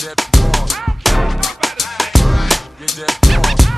You're that ball. You're that boss.